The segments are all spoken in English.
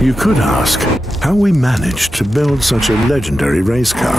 You could ask how we managed to build such a legendary race car.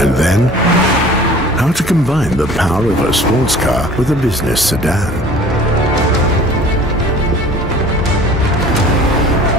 And then, how to combine the power of a sports car with a business sedan.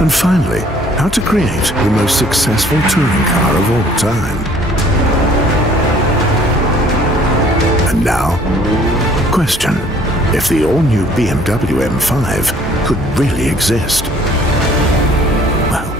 And finally, how to create the most successful touring car of all time. Now, question if the all-new BMW M5 could really exist. Well,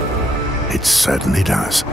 it certainly does.